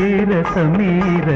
ക്ഷീരസമീരനിലൂടെ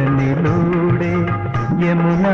യമുന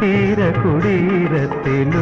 തീര കുടീരത്തിലൂടെ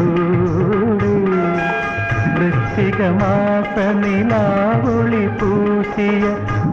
വൃശ്ചികമാസ നിലാവൊളി പൂശിയ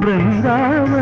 ബൃന്ദാവനികയിലൂടെ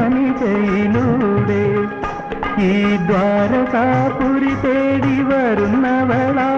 ഈ ദ്വാരകാപുരി തേടി വരുന്നവളാരോ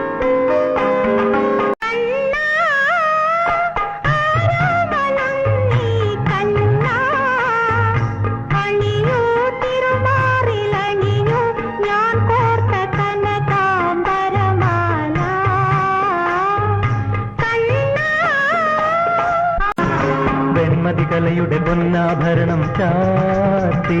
വെൺമതികലയുടെ പൊന്നാഭരണം ചാത്തി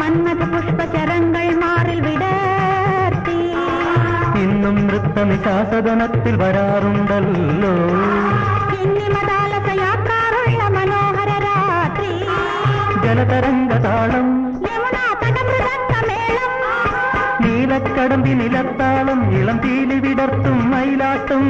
മന്മത പുഷ്പചരങ്ങൾ മാറിൽ വിടർത്തി. ഇന്നും നൃത്തനിശാസദനത്തിൽ വരാറുണ്ടല്ലോ. യാത്രാറുള്ള മനോഹര രാത്രി. ജലതരംഗ താളം നീലക്കടമ്പി നിലത്താളം ഇളം തീലി വിടർത്തും മയിലാട്ടും.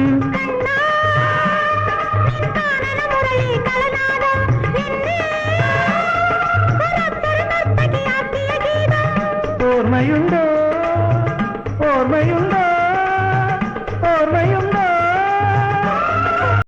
ഓർമ്മയുണ്ടോ